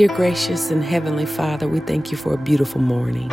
Dear gracious and heavenly Father, we thank you for a beautiful morning,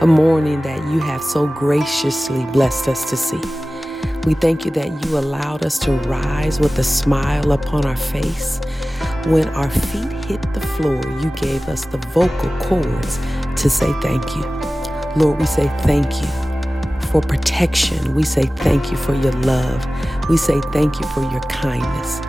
a morning that you have so graciously blessed us to see. We thank you that you allowed us to rise with a smile upon our face. When our feet hit the floor, you gave us the vocal cords to say thank you. Lord, we say thank you for protection. We say thank you for your love. We say thank you for your kindness.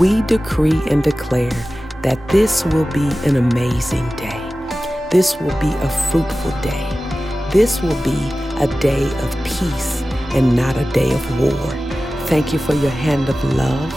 We decree and declare that this will be an amazing day. This will be a fruitful day. This will be a day of peace and not a day of war. Thank you for your hand of love.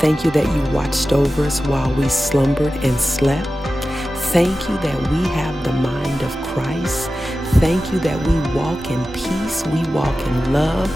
Thank you that you watched over us while we slumbered and slept. Thank you that we have the mind of Christ. Thank you that we walk in peace, we walk in love.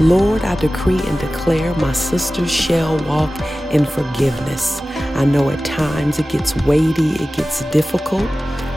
Lord, I decree and declare my sisters shall walk in forgiveness. I know at times it gets weighty, it gets difficult,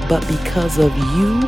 but because of you,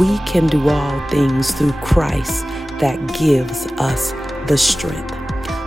we can do all things through Christ that gives us the strength.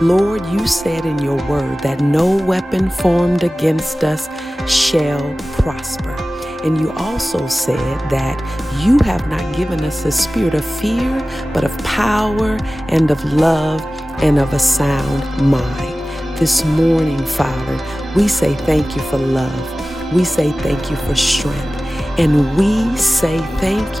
Lord, you said in your word that no weapon formed against us shall prosper. And you also said that you have not given us a spirit of fear, but of power and of love and of a sound mind. This morning, Father, we say thank you for love. We say thank you for strength. And we say thank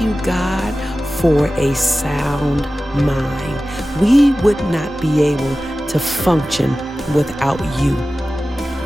you, God, for a sound mind. We would not be able to function without you,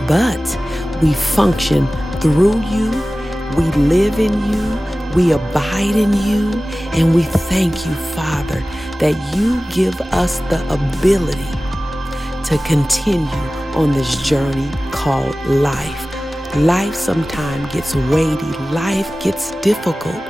but we function through you. We live in you. We abide in you. And we thank you, Father, that you give us the ability to continue on this journey called life. Life sometimes gets weighty, life gets difficult,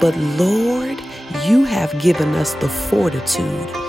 but Lord, you have given us the fortitude.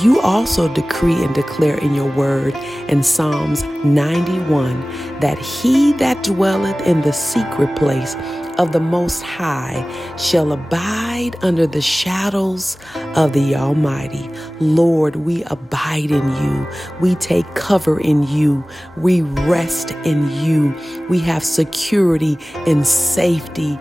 You also decree and declare in your word in Psalms 91 that he that dwelleth in the secret place of the Most High shall abide under the shadows of the Almighty. Lord, we abide in you. We take cover in you. We rest in you. We have security and safety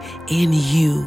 in you.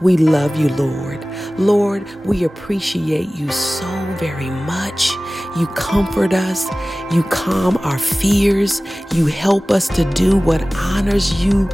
We love you, Lord. Lord, we appreciate you so very much. You comfort us. You calm our fears. You help us to do what honors you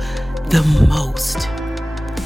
the most.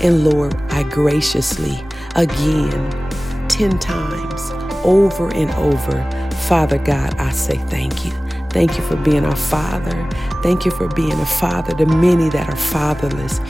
And Lord, I graciously, again, 10 times, over and over, Father God, I say thank you. Thank you for being our Father. Thank you for being a Father to many that are fatherless.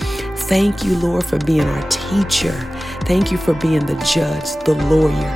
Thank you, Lord, for being our teacher. Thank you for being the judge, the lawyer.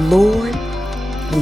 Lord,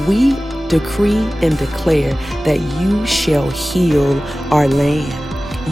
we decree and declare that you shall heal our land.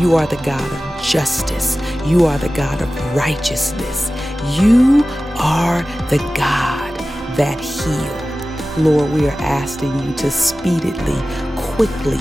You are the God of justice. You are the God of righteousness. You are the God that heals. Lord, we are asking you to speedily, quickly,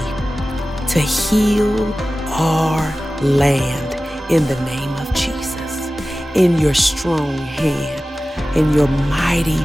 to heal our land in the name of Jesus. In your strong hand, in your mighty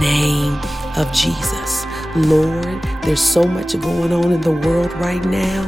name of Jesus. Lord, there's so much going on in the world right now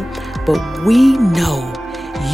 but we know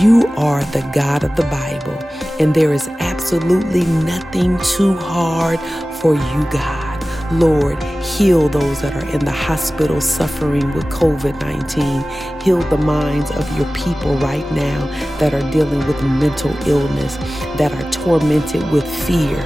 you are the God of the Bible, and there is absolutely nothing too hard for you, God. Lord, heal those that are in the hospital suffering with COVID 19. Heal the minds of your people right now that are dealing with mental illness, that are tormented with fear,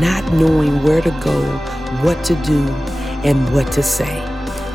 not knowing where to go, what to do, and what to say.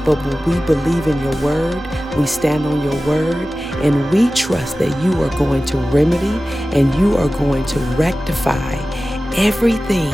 But we believe in your word, we stand on your word, and we trust that you are going to remedy and you are going to rectify everything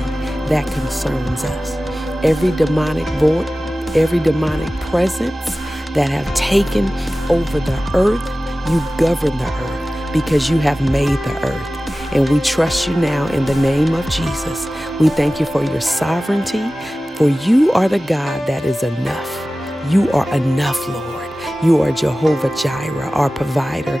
that concerns us. Every demonic voice, every demonic presence that have taken over the earth, you govern the earth because you have made the earth. And we trust you now in the name of Jesus. We thank you for your sovereignty, for you are the God that is enough. You are enough, Lord. You are Jehovah Jireh, our provider.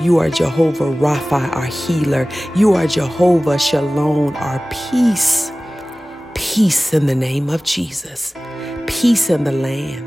You are Jehovah Rapha, our healer. You are Jehovah Shalom, our peace. Peace in the name of Jesus. Peace in the land.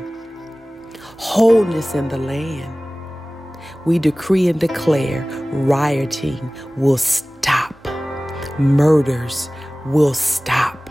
Wholeness in the land. we decree and declare rioting will stop, murders will stop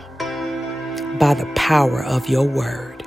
by the power of your word.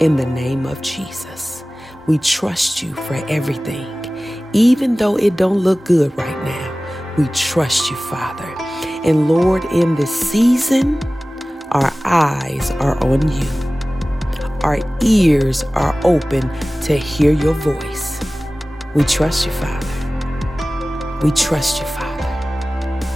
In the name of Jesus, we trust you for everything. Even though it don't look good right now, we trust you, Father. And Lord, in this season, our eyes are on you. Our ears are open to hear your voice. We trust you, Father. We trust you, Father.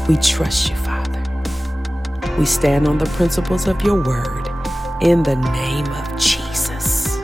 We trust you, Father. We stand on the principles of your word in the name of Jesus.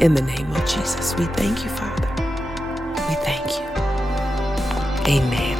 In the name of Jesus, we thank you, Father. We thank you. Amen.